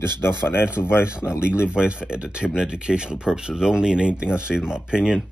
This is not financial advice, not legal advice for entertainment educational purposes only, and anything I say is my opinion.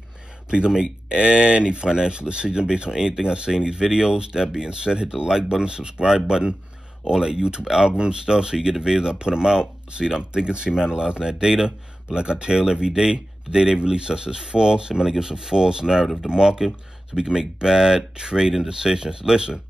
Please don't make any financial decision based on anything I say in these videos. That being said, hit the like button, subscribe button, all that YouTube algorithm stuff so you get the videos I put them out. See what I'm thinking, see me analyzing that data. But like I tell every day, the day they release us is false. I'm going to give some false narrative to market so we can make bad trading decisions. Listen,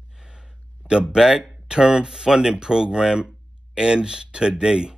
the bank term funding program ends today.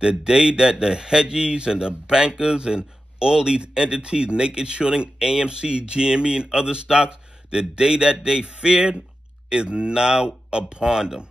The day that the hedgies and the bankers and all these entities, naked shorting, AMC, GME, and other stocks, the day that they feared is now upon them.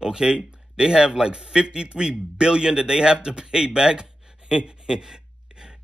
Okay? They have like 53 billion that they have to pay back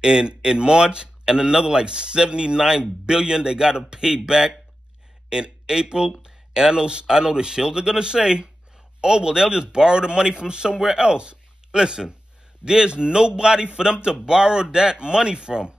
in in March and another like 79 billion they got to pay back in April. And I know I know the shields are going to say, "Oh, well, they'll just borrow the money from somewhere else." Listen, there's nobody for them to borrow that money from.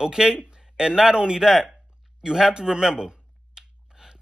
Okay? And not only that, you have to remember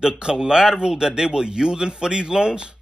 the collateral that they were using for these loans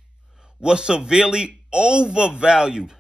was severely overvalued.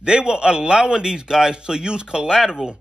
They were allowing these guys to use collateral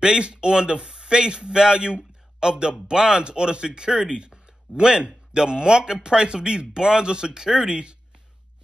based on the face value of the bonds or the securities when the market price of these bonds or securities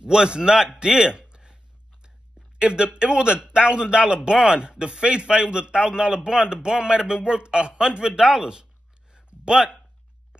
was not there. If the if it was a thousand dollar bond, the face value was a thousand dollar bond, the bond might have been worth a hundred dollars. But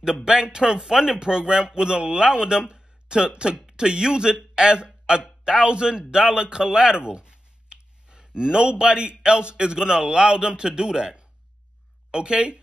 the bank term funding program was allowing them to, to, to use it as a thousand dollar collateral. Nobody else is going to allow them to do that. Okay?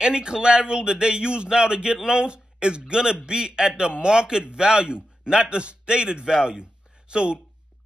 Any collateral that they use now to get loans is going to be at the market value, not the stated value. So,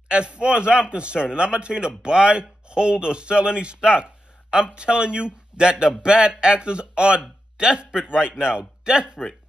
as far as I'm concerned, and I'm not telling you to buy, hold, or sell any stock, I'm telling you that the bad actors are desperate right now. Desperate.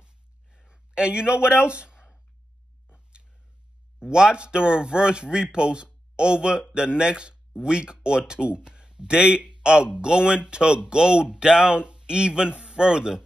And you know what else? Watch the reverse repos over the next week or two. They are going to go down even further.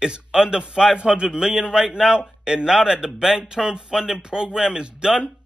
It's under 500 million right now, and now that the bank term funding program is done,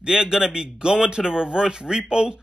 they're going to be going to the reverse repos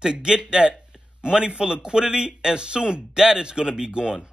to get that money for liquidity, and soon that is going to be gone.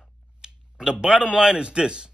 The bottom line is this.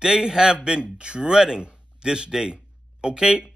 They have been dreading this day, okay?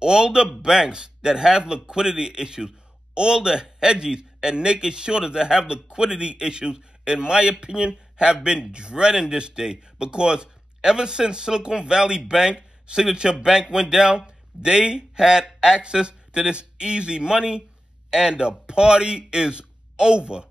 All the banks that have liquidity issues, all the hedges and naked shorters that have liquidity issues, in my opinion, have been dreading this day because ever since Silicon Valley Bank, Signature Bank went down, they had access to this easy money and the party is over.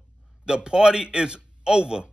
The party is over.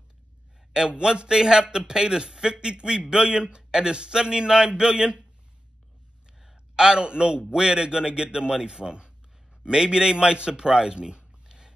And once they have to pay this 53 billion and this 79 billion, I don't know where they're going to get the money from. Maybe they might surprise me.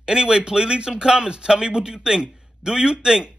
Anyway, please leave some comments. Tell me what you think. Do you think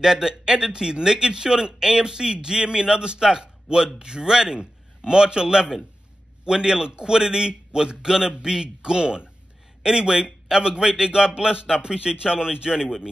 that the entities, naked shorting AMC, GME, and other stocks were dreading March 11 when their liquidity was going to be gone? Anyway, have a great day. God bless. And I appreciate y'all on this journey with me.